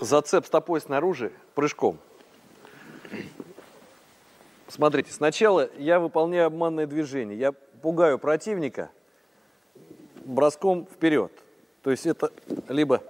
Зацеп стопой снаружи прыжком. Смотрите, сначала я выполняю обманное движение. Я пугаю противника броском вперед. То есть это либо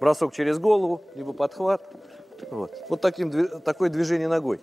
бросок через голову, либо подхват. Вот, вот таким, такое движение ногой.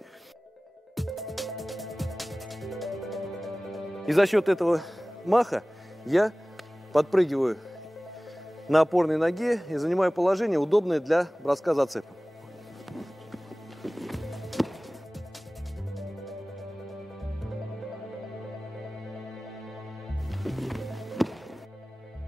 И за счет этого маха я подпрыгиваю на опорной ноге и занимаю положение, удобное для броска зацепом.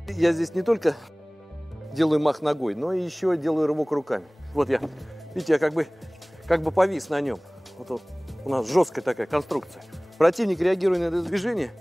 Я здесь не только делаю мах ногой, но и еще делаю рывок руками. Вот я, видите, я как бы, как бы повис на нем. Вот, вот у нас жесткая такая конструкция. Противник, реагируя на это движение,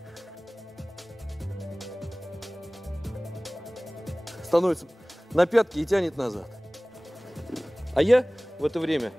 становится на пятки и тянет назад. А я в это время,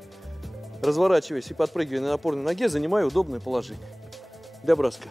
разворачиваясь и подпрыгивая на опорной ноге, занимаю удобное положение для броска.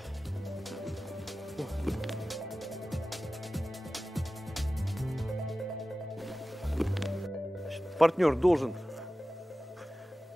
Партнер должен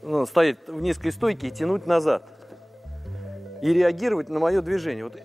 ну, стоять в низкой стойке и тянуть назад. И реагировать на мое движение. Вот,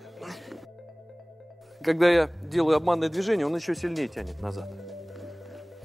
когда я делаю обманное движение, он еще сильнее тянет назад.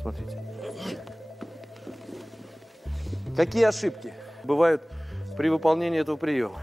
Смотрите. Какие ошибки бывают при выполнении этого приема?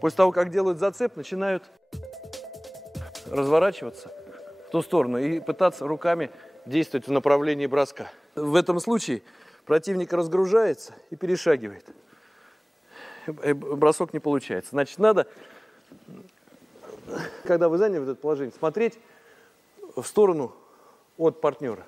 После того, как делают зацеп, начинают разворачиваться в ту сторону и пытаться руками действовать в направлении броска. В этом случае противник разгружается и перешагивает. И Бросок не получается. Значит, надо, когда вы заняли вот это положение, смотреть в сторону от партнера.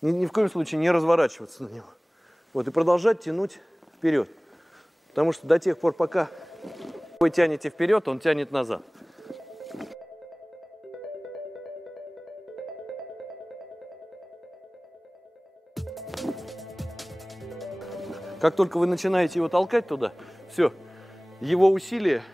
Ни, ни в коем случае не разворачиваться на него. Вот, и продолжать тянуть вперед. Потому что до тех пор, пока вы тянете вперед, он тянет назад. Как только вы начинаете его толкать туда, все, его усилие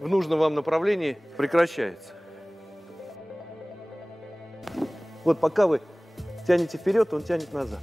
в нужном вам направлении прекращается. Вот пока вы тянете вперед, он тянет назад.